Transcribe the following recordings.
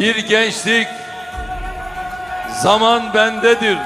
Bir gençlik zaman bendedir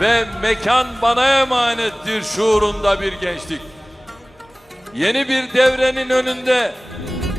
ve mekan bana emanettir şuurunda bir gençlik. Yeni bir devrenin önünde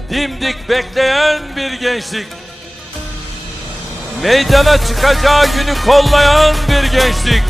dimdik bekleyen bir gençlik. Meydana çıkacağı günü kollayan bir gençlik.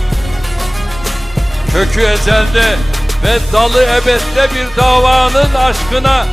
Kökü ezelde ve dalı ebette bir davanın aşkına,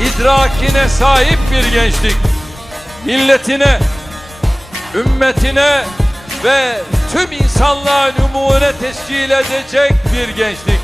idrakine sahip bir gençlik. Milletine, ümmetine ve tüm insanlığa numune teşkil edecek bir gençlik.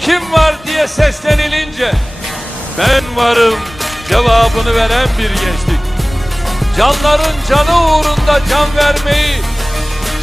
Kim var diye seslenilince ben varım cevabını veren bir gençlik. Canların canı uğrunda can vermeyi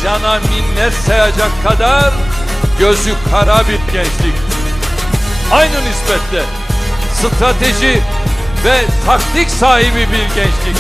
cana minnet sayacak kadar gözü kara bir gençlik. Aynı nispetle strateji ve taktik sahibi bir gençlik.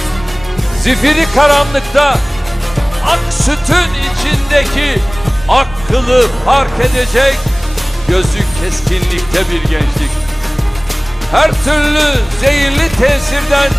Zifiri karanlıkta ak sütün içindeki ak fark edecek gözü keskinlikte bir gençlik. Her türlü zehirli tesirden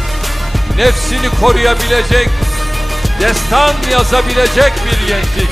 nefsini koruyabilecek, destan yazabilecek bir gençlik.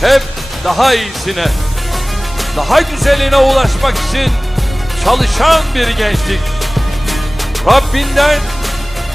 Hep daha iyisine, daha güzeline ulaşmak için çalışan bir gençlik. Rabbinden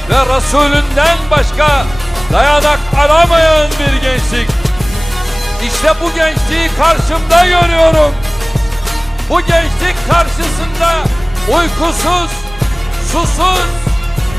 ve Resulünden başka dayanak aramayan bir gençlik. İşte bu gençliği karşımda görüyorum. Bu gençlik karşısında uykusuz, susuz,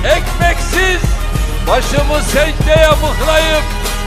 ekmeksiz, başımı secdeye mıhlayıp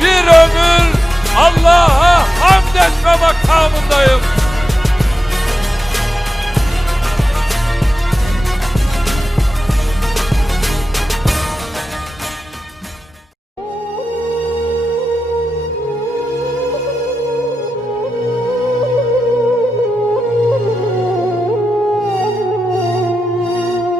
bir ömür Allah'a hamd etme makamındayım.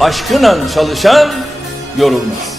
Aşkına çalışan yorulmaz.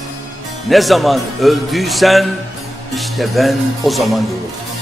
Ne zaman öldüysen işte ben o zaman yoruldum.